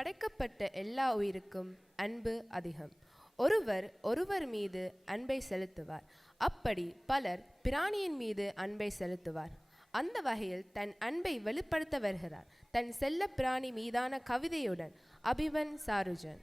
படைக்கப்பட்ட எல்லா உயிருக்கும் அன்பு அதிகம். ஒருவர் ஒருவர் மீது அன்பை செலுத்துவார். அப்படி பலர் பிராணியின் மீது அன்பை செலுத்துவார். அந்த வகையில் தன் அன்பை வெளிப்படுத்த வருகிறார். தன் செல்ல பிராணி மீதான கவிதையுடன் அபிவன் சாருஜன்.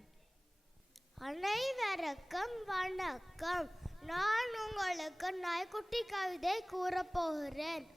அனைவருக்கும் வணக்கம். நான் உங்களுக்கு நாய்க்குட்டி கவிதை கூறப்போகிறேன்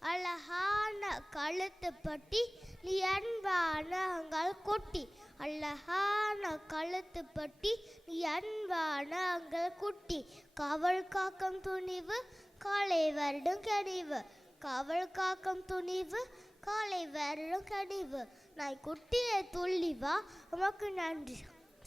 அழகான கழுத்து பட்டி நீ அன்பான குட்டி. அழகான கழுத்து பட்டி நீ அன்பான அங்கள் குட்டி. காவல் காக்கும் துணிவு காலை வருடும் கனிவு. காவல் காக்கும் துணிவு காலை வருடும் கனிவு. நான் குட்டியை துள்ளி வா உமக்கு நன்றி.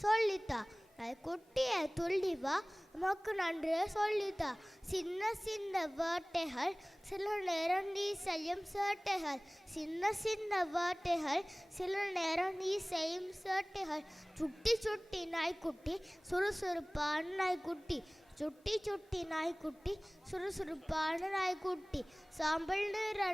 சொல்லித்தா. நாய் குட்டியை துள்ளி வா உமக்கு நன்று சொல்லித்தா சின்ன சின்ன வேட்டைகள் சில நேரம் நீ செய்யும் சேட்டைகள். சின்ன சின்ன வேட்டைகள் சில நேரம் நீ செய்யும் சேட்டைகள். சுட்டி சுட்டி நாய்க்குட்டி சுறுசுறுப்பான் நாய்க்குட்டி. சுட்டி சுட்டி நாய்க்குட்டி சுறுசுறுப்பான நாய்க்குட்டி சாம்பல் நிற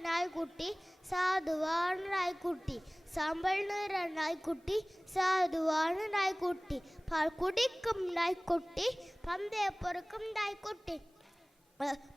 நாய்க்குட்டி சாதுவான நாய்க்குட்டி சாம்பல் நிற நாய்க்குட்டி சாதுவான நாய்க்குட்டி பால் குடிக்கும் நாய்க்குட்டி பந்தய பொறுக்கும் நாய்க்குட்டி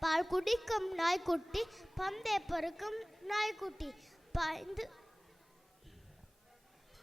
பால் குடிக்கும் நாய்க்குட்டி பந்தய பொறுக்கும் நாய்க்குட்டி பாய்ந்து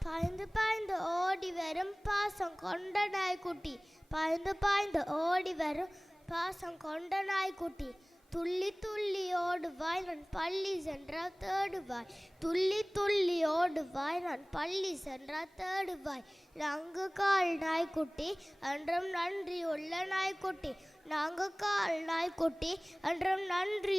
பாய்ந்து பாய்ந்து ஓடி வரும் பாசம் கொண்ட நாய்க்குட்டி பாய்ந்து பாய்ந்து ஓடி வரும் பாசம் கொண்ட நாய்க்குட்டி துள்ளி துள்ளி ஓடுவாய் நான் பள்ளி சென்றால் தேடுவாய் துள்ளி துள்ளி ஓடுவாய் நான் பள்ளி சென்றால் தேடுவாய் நான்கு கால் நாய்க்குட்டி அன்றம் நன்றி உள்ள நாய்க்குட்டி நான்கு கால் நாய்க்குட்டி அன்றம் நன்றி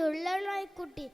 உள்ள நாய்க்குட்டி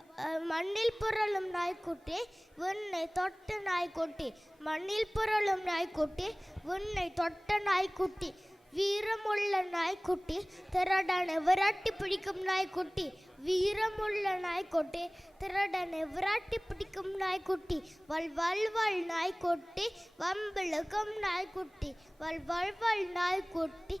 മണ്ണിൽ പുറളും നായ്ക്കുട്ടി വെണ്ണെ തൊട്ട നായ്ക്കുട്ടി മണ്ണിൽ പുറളും നായ്ക്കുട്ടി വെണ്ണെ തൊട്ട നായ്ക്കുട്ടി വീരമുള്ള നായ്ക്കുട്ടി തിരടനെ വിരാട്ടിപ്പിടിക്കും നായ്ക്കുട്ടി വീരമുള്ള നായ്ക്കുട്ടി തിരടനെ വിരാട്ടിപ്പിടിക്കും நாய்க்குட்டி. வல் வல்வல் நாய்க்குட்டி வம்பிழுக்கும் நாய்க்குட்டி. வல் வல்வல் நாய்க்குட்டி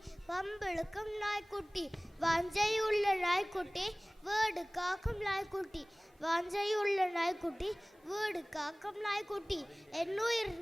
வம்பிழுக்கும் நாய்க்குட்டி. வாஞ்சையுள்ள நாய்க்குட்டி வீடு காக்கும் நாய்க்குட்டி. வாஞ்சையுள்ள நாய்க்குட்டி வீடு காக்கும் நாய்க்குட்டி. என்னுயிர்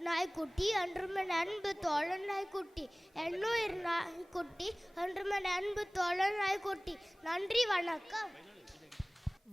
நாய்க்குட்டி அன்றுமன் அன்பு தோழன் நாய்க்குட்டி. என்னுயிர் நாய்க்குட்டி அன்றுமன் அன்பு தோழன் நாய்க்குட்டி. நன்றி வணக்கம்.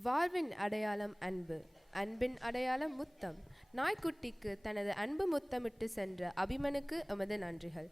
வாழ்வின் அடையாளம் அன்பு. அன்பின் அடையாளம் முத்தம். நாய்க்குட்டிக்கு தனது அன்பு முத்தமிட்டு சென்ற அபிமனுக்கு எமது நன்றிகள்.